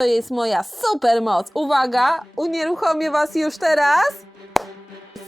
To jest moja super moc. Uwaga, unieruchomię was już teraz.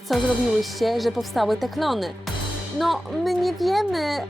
Co zrobiłyście, że powstały te klony? No, my nie wiemy.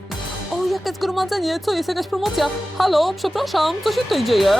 O, jakie zgromadzenie, co jest jakaś promocja? Halo, przepraszam, co się tutaj dzieje?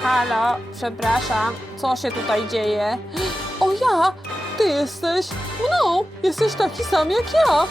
Halo, przepraszam, co się tutaj dzieje? O ja, ty jesteś, no, jesteś taki sam jak ja.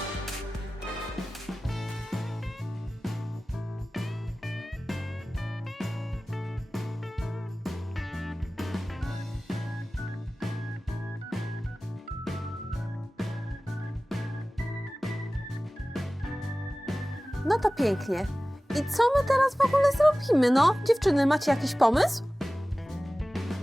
No to pięknie. I co my teraz w ogóle zrobimy, no? Dziewczyny, macie jakiś pomysł?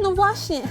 No właśnie.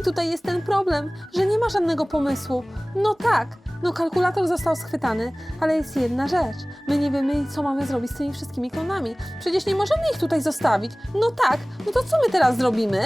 I tutaj jest ten problem, że nie ma żadnego pomysłu. No tak, no kalkulator został schwytany, ale jest jedna rzecz. My nie wiemy, co mamy zrobić z tymi wszystkimi klonami. Przecież nie możemy ich tutaj zostawić. No tak, no to co my teraz zrobimy?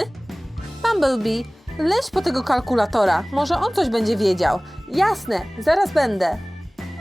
Bumblebee, leć po tego kalkulatora. Może on coś będzie wiedział. Jasne, zaraz będę.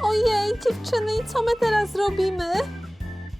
Ojej, dziewczyny, i co my teraz zrobimy?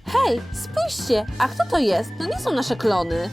Hej, spójrzcie, a kto to jest? No nie są nasze klony.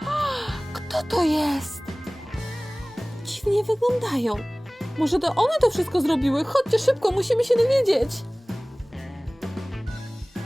Kto to jest? Dziwnie wyglądają. Może to one to wszystko zrobiły? Chodźcie szybko, musimy się dowiedzieć.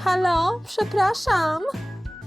Halo, przepraszam.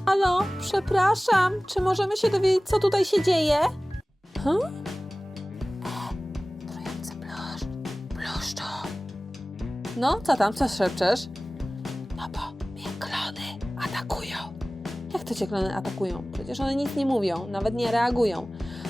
Halo, przepraszam. Czy możemy się dowiedzieć, co tutaj się dzieje? Huh? No, co tam, co szepczesz? No bo mnie klony atakują. Jak to cię klony atakują? Przecież one nic nie mówią, nawet nie reagują.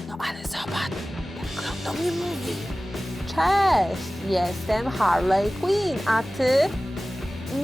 No ale zobacz, ten klon do mnie mówi. Cześć, jestem Harley Quinn, a ty?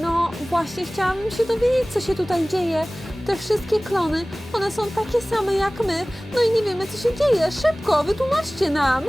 No, właśnie chciałabym się dowiedzieć, co się tutaj dzieje. Te wszystkie klony, one są takie same jak my, no i nie wiemy, co się dzieje. Szybko, wytłumaczcie nam.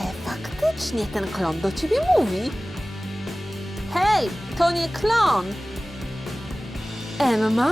E, faktycznie ten klon do ciebie mówi. Hej, to nie klon. Emma?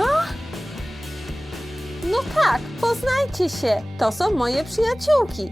No tak, poznajcie się. To są moje przyjaciółki.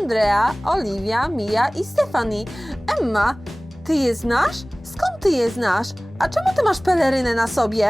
Andrea, Oliwia, Mia i Stephanie. Emma, ty je znasz? Skąd ty je znasz? A czemu ty masz pelerynę na sobie?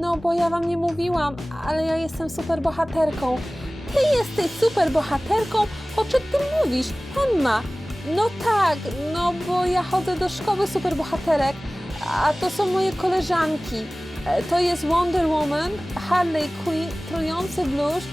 No, bo ja wam nie mówiłam, ale ja jestem superbohaterką. Ty jesteś superbohaterką? O czym ty mówisz? Emma! No tak, no bo ja chodzę do szkoły superbohaterek, a to są moje koleżanki. E, To jest Wonder Woman, Harley Quinn, Trujący Bluszcz,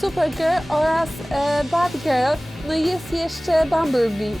Supergirl oraz e, Batgirl. No i jest jeszcze Bumblebee.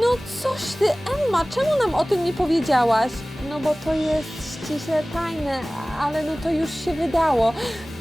No coś ty, Emma, czemu nam o tym nie powiedziałaś? No bo to jest ściśle tajne, ale no to już się wydało.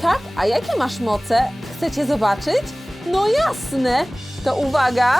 Tak? A jakie masz moce? Chcecie zobaczyć? No jasne! To uwaga!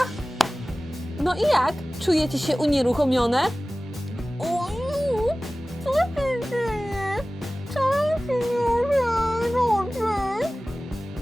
No i jak? Czujecie się unieruchomione?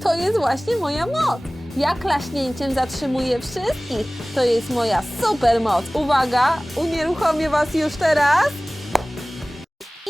To jest właśnie moja moc. Ja klaśnięciem zatrzymuję wszystkich. To jest moja super moc. Uwaga, unieruchomię was już teraz.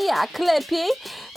Jak lepiej?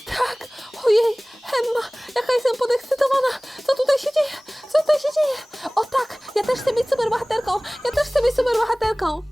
Tak, ojej, Emma, jaka jestem podekscytowana. Co tutaj się dzieje? Co tutaj się dzieje? O tak, ja też chcę być superbohaterką. Ja też chcę być superbohaterką.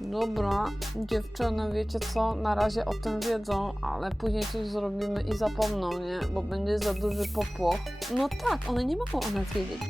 Dobra, dziewczyny, wiecie co? Na razie o tym wiedzą, ale później coś zrobimy i zapomną, nie? Bo będzie za duży popłoch. No tak, one nie mogą o nas wiedzieć.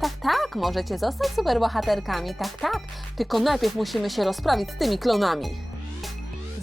Tak, tak, możecie zostać superbohaterkami, tak, tak. Tylko najpierw musimy się rozprawić z tymi klonami.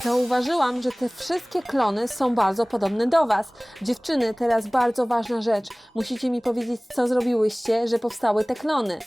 Zauważyłam, że te wszystkie klony są bardzo podobne do Was. Dziewczyny, teraz bardzo ważna rzecz. Musicie mi powiedzieć, co zrobiłyście, że powstały te klony.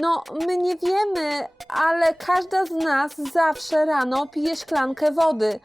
No, my nie wiemy, ale każda z nas zawsze rano pije szklankę wody.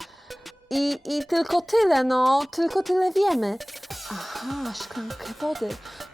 I, I tylko tyle, no, tylko tyle wiemy. Aha, szklankę wody.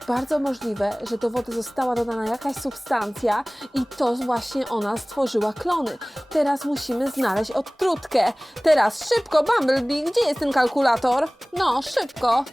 Bardzo możliwe, że do wody została dodana jakaś substancja i to właśnie ona stworzyła klony. Teraz musimy znaleźć odtrutkę. Teraz szybko, Bumblebee, gdzie jest ten kalkulator? No, szybko.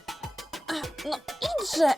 No idźże.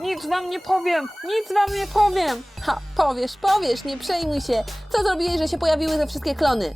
Nic wam nie powiem! Nic wam nie powiem! ha, powiesz, powiesz, nie przejmuj się. Co zrobiłeś, że się pojawiły te wszystkie klony?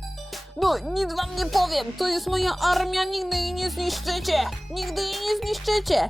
No, nic wam nie powiem! To jest moja armia, nigdy jej nie zniszczycie! Nigdy jej nie zniszczycie!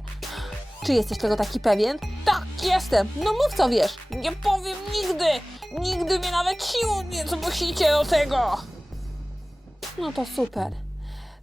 Czy jesteś tego taki pewien? Tak, jestem! No mów co wiesz. Nie powiem nigdy! Nigdy mnie nawet siłą nie zmusicie do tego! No to super.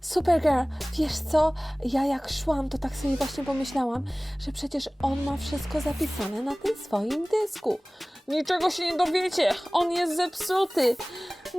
Supergirl, wiesz co? Ja jak szłam, to tak sobie właśnie pomyślałam, że przecież on ma wszystko zapisane na tym swoim dysku. Niczego się nie dowiecie, on jest zepsuty.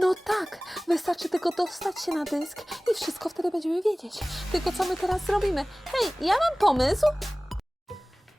No tak, wystarczy tylko dostać się na dysk i wszystko wtedy będziemy wiedzieć. Tylko co my teraz zrobimy? Hej, ja mam pomysł.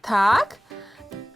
Tak?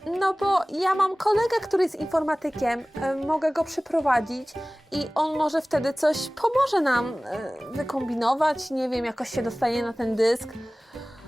No bo ja mam kolegę, który jest informatykiem. E, Mogę go przyprowadzić i on może wtedy coś pomoże nam e, wykombinować. Nie wiem, jakoś się dostanie na ten dysk.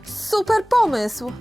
Super pomysł!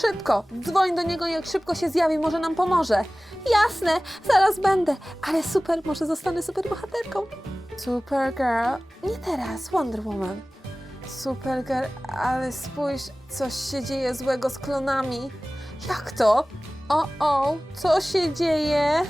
Szybko, dzwoń do niego, jak szybko się zjawi, może nam pomoże. Jasne, zaraz będę, ale super, może zostanę super bohaterką. Supergirl, nie teraz, Wonder Woman. Supergirl, ale spójrz, coś się dzieje złego z klonami. Jak to? O, o, co się dzieje?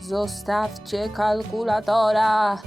Zostawcie kalkulatora!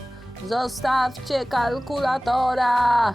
Zostawcie kalkulatora!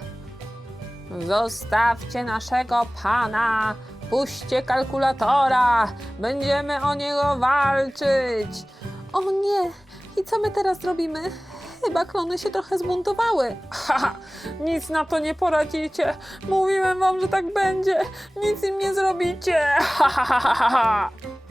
Zostawcie naszego pana! Puśćcie kalkulatora! Będziemy o niego walczyć! O nie! I co my teraz zrobimy? Chyba klony się trochę zbuntowały. Haha, nic na to nie poradzicie. Mówiłem wam, że tak będzie. Nic im nie zrobicie.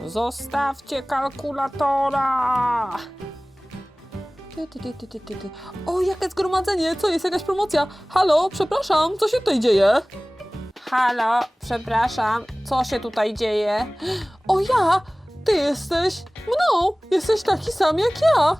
Zostawcie kalkulatora. Ty, ty, ty, ty, ty, ty. O, jakie zgromadzenie! Co jest jakaś promocja? Halo, przepraszam, co się tutaj dzieje? Halo, przepraszam, co się tutaj dzieje? O ja! Ty jesteś mną! Jesteś taki sam jak ja!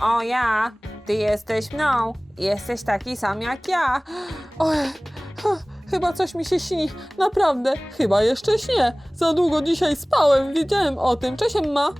O ja, ty jesteś mną. Jesteś taki sam jak ja. Oj, chyba coś mi się śni. Naprawdę, chyba jeszcze śnie. Za długo dzisiaj spałem, wiedziałem o tym. Cześć Emma.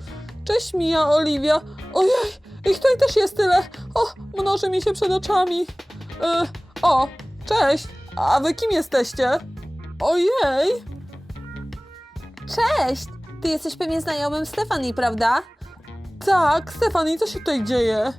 Cześć Mia, Oliwia. Ojej, ich tutaj też jest tyle. O, mnoży mi się przed oczami. E, o, cześć. A wy kim jesteście? Ojej. Cześć. Ty jesteś pewnie znajomym Stefanii, prawda? Tak, Stefanii, co się tutaj dzieje?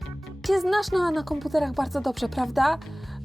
Się znasz no, na komputerach bardzo dobrze, prawda?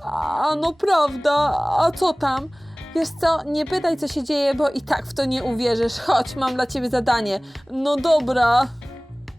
A no prawda, a co tam? Wiesz co, nie pytaj co się dzieje, bo i tak w to nie uwierzysz. Chodź, mam dla ciebie zadanie. No dobra.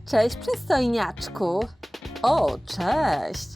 Cześć, przystojniaczku. O, cześć.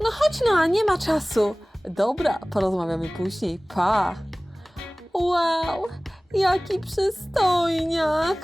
No chodź no, a nie ma czasu. Dobra, porozmawiamy później. Pa. Wow, jaki przystojniak.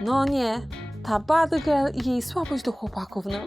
No nie, ta bad girl i jej słabość do chłopaków, no.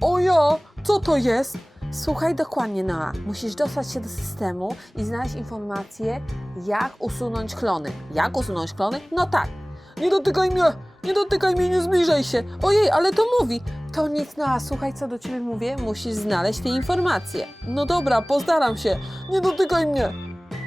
O ja, co to jest? Słuchaj dokładnie, Noa. Musisz dostać się do systemu i znaleźć informację, jak usunąć klony. Jak usunąć klony? No tak. Nie dotykaj mnie! Nie dotykaj mnie, nie zbliżaj się! Ojej, ale to mówi! To nic, Noa, słuchaj, co do ciebie mówię. Musisz znaleźć te informacje. No dobra, postaram się. Nie dotykaj mnie!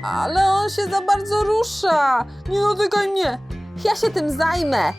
Ale on się za bardzo rusza! Nie dotykaj mnie! Ja się tym zajmę!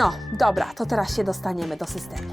No, dobra, to teraz się dostaniemy do systemu.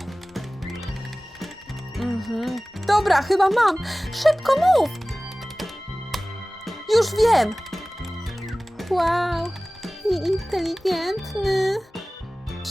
Mhm. Dobra, chyba mam. Szybko mów! Już wiem! Wow, i inteligentny.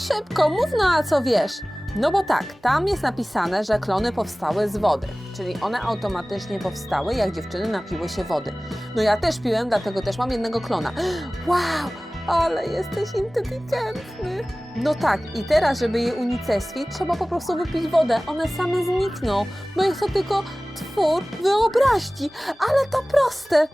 Szybko, mów no, a co wiesz? No bo tak, tam jest napisane, że klony powstały z wody, czyli one automatycznie powstały, jak dziewczyny napiły się wody. No ja też piłem, dlatego też mam jednego klona. Wow, ale jesteś inteligentny. No tak, i teraz, żeby je unicestwić, trzeba po prostu wypić wodę. One same znikną, bo jest to tylko twór wyobraźni, ale to proste.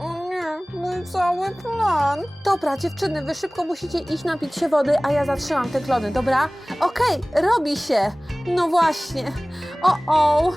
O nie, mój cały plan. Dobra, dziewczyny, wy szybko musicie iść napić się wody, a ja zatrzymam te klony, dobra? Okej, robi się. No właśnie. O, o.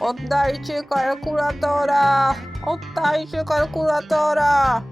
Oddajcie kalkulatora! Oddajcie kalkulatora!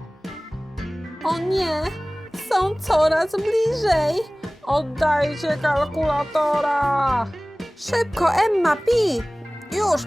O nie, są coraz bliżej. Oddajcie kalkulatora! Szybko, Emma, pij. Już.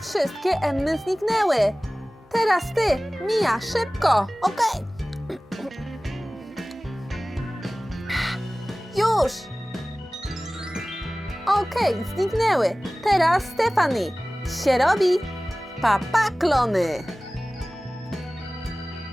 Wszystkie Emmy zniknęły. Teraz ty, Mia, szybko. Okej. Już. Okej, zniknęły. Teraz Stephanie. Się robi. Papa klony.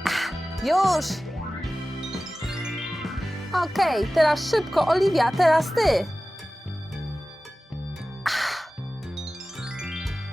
Ach, Już. Okej, teraz szybko, Oliwia, teraz ty.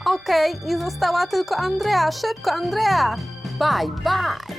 Okej, i została tylko Andrea. Szybko, Andrea. Bye, bye.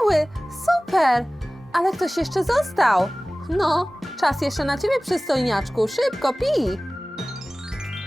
cały! Super! Ale ktoś jeszcze został. No, czas jeszcze na ciebie, przystojniaczku. Szybko, pij!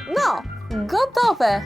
No, gotowe.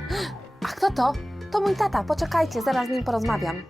A kto to? To mój tata. Poczekajcie, zaraz z nim porozmawiam.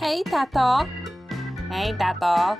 Hej, tato. Hej, tato.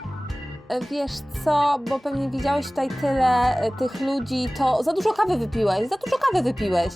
E, Wiesz co, bo pewnie widziałeś tutaj tyle e, tych ludzi, to za dużo kawy wypiłeś, za dużo kawy wypiłeś.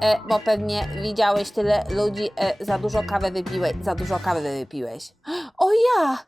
E, bo pewnie widziałeś tyle ludzi, e, za dużo kawy wypiłeś, za dużo kawy wypiłeś. O ja!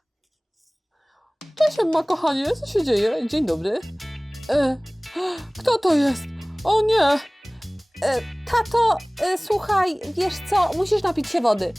Cześć, Emma, kochanie, co się dzieje? Dzień dobry. E, kto to jest? O nie! E, Tato, e, słuchaj, wiesz co, musisz napić się wody.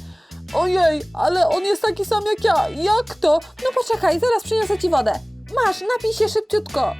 Ojej, ale on jest taki sam jak ja. Jak to? No poczekaj, zaraz przyniosę ci wodę. Masz, napij się szybciutko.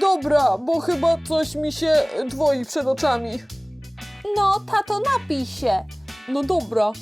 Dobra, bo chyba coś mi się dwoi przed oczami. No, tato, napij się. No dobra.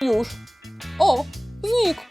Już. O, znikł.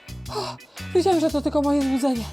Wiedziałem, że to tylko moje złudzenie.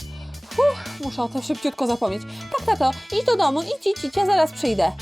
Uff, muszę o to szybciutko zapomnieć. Tak, tato, idź do domu, idź, idź, idź, ja zaraz przyjdę.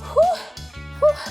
Uff, uff.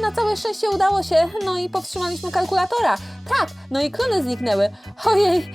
Na całe szczęście udało się, no i powstrzymaliśmy kalkulatora. Tak, no i klony zniknęły. Ojej,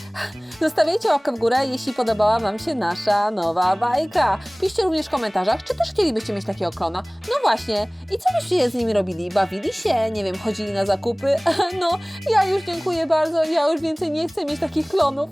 zostawiajcie łapkę w górę, jeśli podobała Wam się nasza nowa bajka. Piszcie również w komentarzach, czy też chcielibyście mieć takiego klona. No właśnie, i co byście z nimi robili? Bawili się, nie wiem, chodzili na zakupy? No, ja już dziękuję bardzo, ja już więcej nie chcę mieć takich klonów.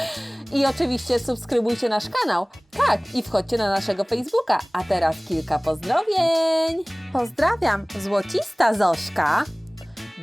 I oczywiście subskrybujcie nasz kanał. Tak, i wchodźcie na naszego Facebooka. A teraz kilka pozdrowień. Pozdrawiam Złocista Zośka,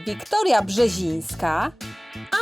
Wiktoria Brzezińska,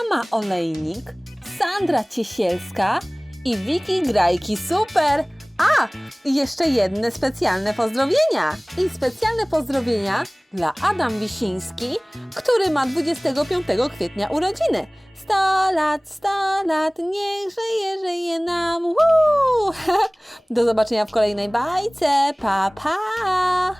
Ama Olejnik, Sandra Ciesielska i Wiki Grajki Super. A, i jeszcze jedne specjalne pozdrowienia. I specjalne pozdrowienia dla Adam Wisiński, który ma 25 kwietnia urodziny. 100 lat, 100 lat, niech żyje, żyje nam. Woo! Do zobaczenia w kolejnej bajce. Pa, pa!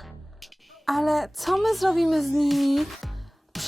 Ale co my zrobimy z nimi?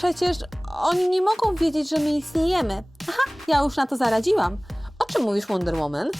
Przecież oni nie mogą wiedzieć, że my istniejemy. Aha, ja już na to zaradziłam. O czym mówisz, Wonder Woman?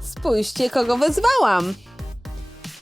Spójrzcie, kogo wezwałam.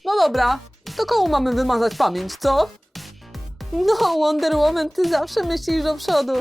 No dobra, to komu mamy wymazać pamięć, co? No, Wonder Woman, ty zawsze myślisz do przodu.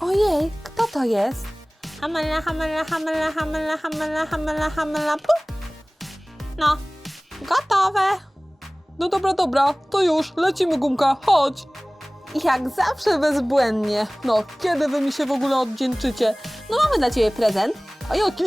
Ojej, kto to jest? Hamala, hamala, hamala, hamala, hamala, hamala, pu. No, gotowe. No dobra, dobra, to już, lecimy gumka, chodź. Jak zawsze bezbłędnie. No, kiedy wy mi się w ogóle oddzięczycie? No mamy dla ciebie prezent. A jaki?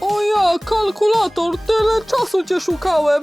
O ja, kalkulator, tyle czasu cię szukałem.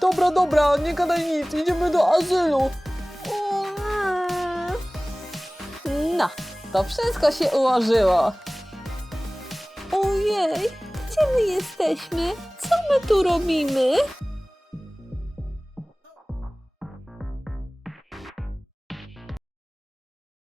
Dobra, dobra, nie gadaj nic, idziemy do azylu. No, to wszystko się ułożyło. Ojej, gdzie my jesteśmy? Co my tu robimy?